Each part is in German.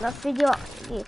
нас видео и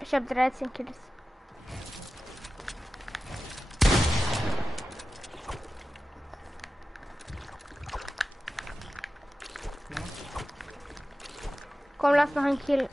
Ich habe 13 Kills. Komm, lass noch einen Kill.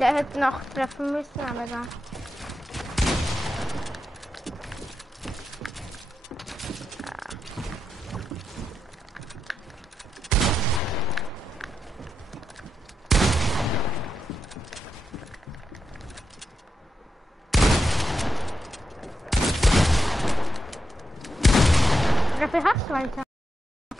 Der hätte noch treffen müssen, aber da.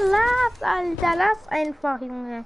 Lass, Alter, lass einfach, Junge.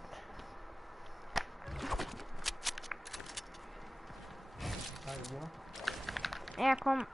Ja, komm.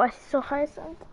Boah, es ist so heiß, Alter.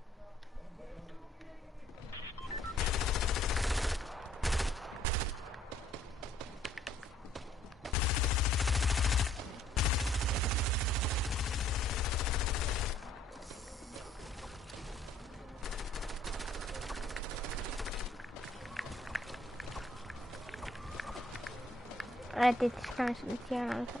Äh, ich kann ich nicht hier Alter.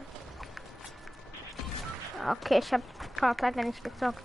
Okay, ich hab ein paar Tage nicht gezockt.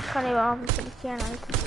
Ich kann überhaupt nicht editieren, Alter.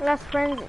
Lass Frenzy.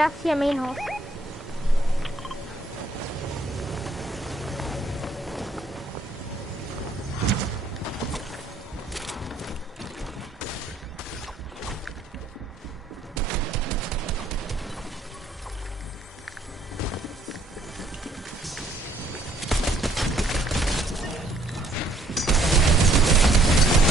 Lass hier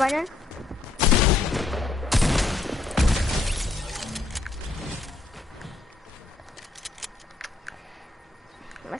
up right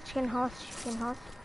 chicken house, chicken house.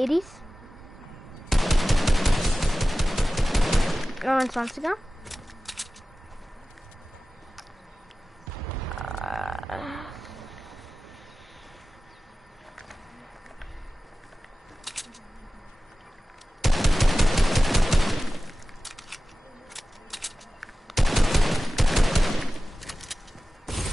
Ich ein Haus. Edis.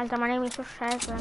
29er. Alter, mein Aim ist so scheiße.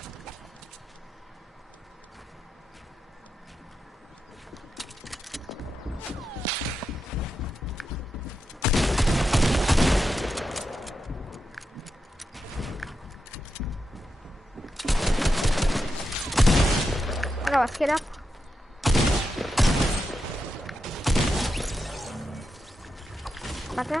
Warte.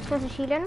Ich muss ich healen.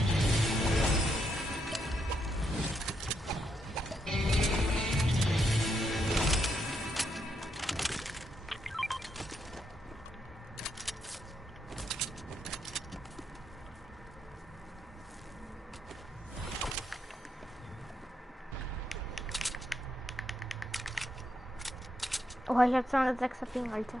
Oh, ich hab 206er Ping, Alter.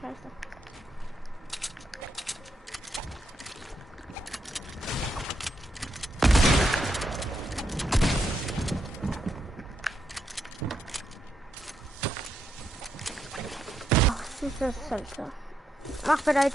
Scheiße. Süßes Alter. Mach bereit.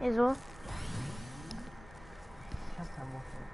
Wieso? Ich hab keinen Bock auf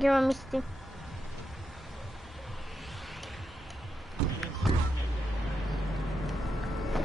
Geh mal Misty.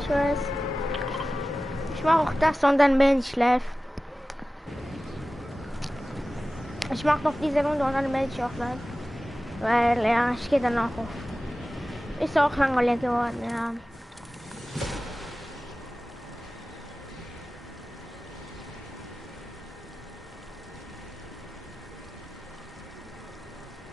Ich weiß. Ich mach auch das und dann bin ich live. Ich mach noch diese Runde und dann melde ich auch live. Weil, ja, ich gehe dann auch auf. Ist auch langweilig geworden, ja.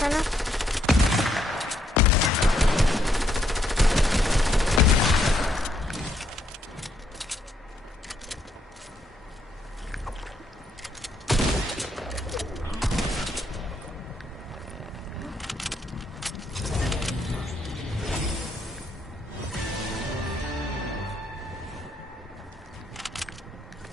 Wer ist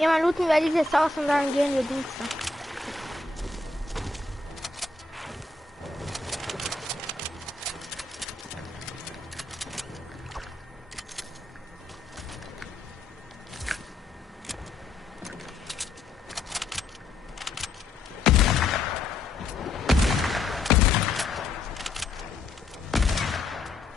Ja, mal looten wir dieses Haus und dann gehen wir Dings.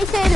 Mal, komm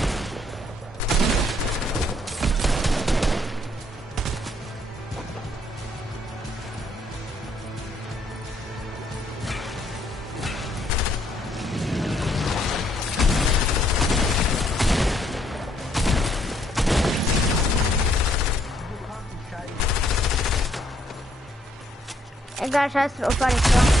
Durga Shastra apareció.